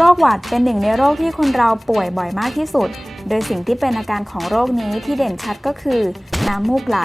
โรคหวัดเป็นหนึ่งในโรคที่คนเราป่วยบ่อยมากที่สุด โดยสิ่งที่เป็นอาการของโรคนี้ที่เด่นชัดก็คือ น้ำมูกไหล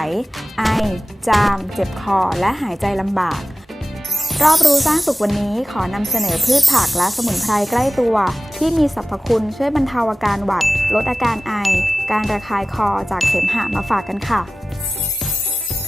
ไอ จาม เจ็บคอ และหายใจลำบาก รอบรู้สร้างสุขวันนี้ขอนำเสนอพืชผักและสมุนไพรใกล้ตัว ที่มีสรรพคุณช่วยบรรเทาอาการหวัด ลดอาการไอ การระคายคอจากเสมหะมาฝากกันค่ะ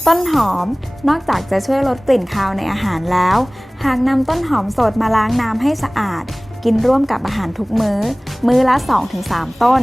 ต้นหอม นอกจากจะช่วยลดกลิ่นคาวในอาหารแล้ว หากนำต้นหอมสดมาล้างน้ำให้สะอาด กินร่วมกับอาหารทุกมื้อ มื้อละ 2-3 ต้น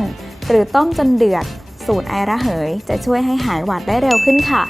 หรือต้มจนเดือด สูตรไอระเหย จะช่วยให้หายหวัดได้เร็วขึ้นค่ะ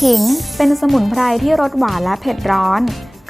ขิงเป็นสมุนไพรที่รสหวานและเผ็ดร้อน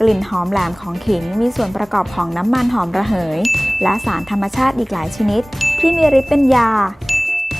กลิ่นหอมแหลมของขิงมีส่วนประกอบของน้ำมันหอมระเหย และสารธรรมชาติอีกหลายชนิด ที่มีฤทธิ์เป็นยา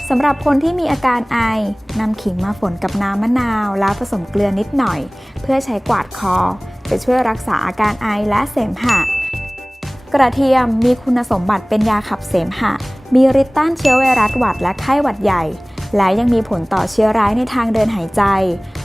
สำหรับคนที่มีอาการไอนำขิงมาฝนกับน้ำมะนาว แล้วผสมเกลือนิดหน่อย เพื่อใช้กวาดคอ จะช่วยรักษาอาการไอและเสมหะ กระเทียมมีคุณสมบัติเป็นยาขับเสมหะ มีฤทธิ์ต้านเชื้อไวรัสหวัดและไข้หวัดใหญ่ และยังมีผลต่อเชื้อร้ายในทางเดินหายใจ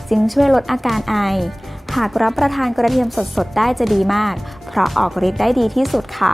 จึงช่วยลดอาการไอ หากรับประทานกระเทียมสดๆ ได้จะดีมาก เพราะออกฤทธิ์ได้ดีที่สุดค่ะ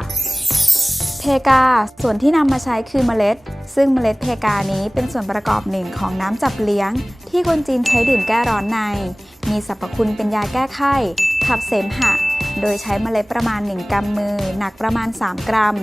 เพกา ส่วนที่นำมาใช้คือเมล็ด ซึ่งเมล็ดเพกานี้เป็นส่วนประกอบหนึ่งของน้ำจับเลี้ยง ที่คนจีนใช้ดื่มแก้ร้อนใน มีสรรพคุณเป็นยาแก้ไข้ ขับเสมหะ โดยใช้เมล็ดประมาณ 1 กำมือ หนักประมาณ 3 กรัม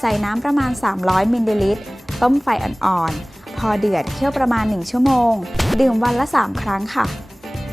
ใส่น้ำประมาณ 300มิลลิลิตร ต้มไฟอ่อนๆ พอเดือดเคี่ยวประมาณ 1 ชั่วโมง ดื่มวันละ 3 ครั้งค่ะ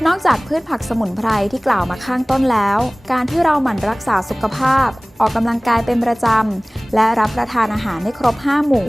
นอกจากพืชผักสมุนไพรที่กล่าวมาข้างต้นแล้ว การที่เราหมั่นรักษาสุขภาพ ออกกำลังกายเป็นประจำ และรับประทานอาหารให้ครบ 5 หมู่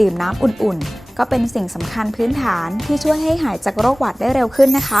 ดื่มน้ำอุ่นๆ ก็เป็นสิ่งสำคัญพื้นฐานที่ช่วยให้หายจากโรคหวัดได้เร็วขึ้นนะคะ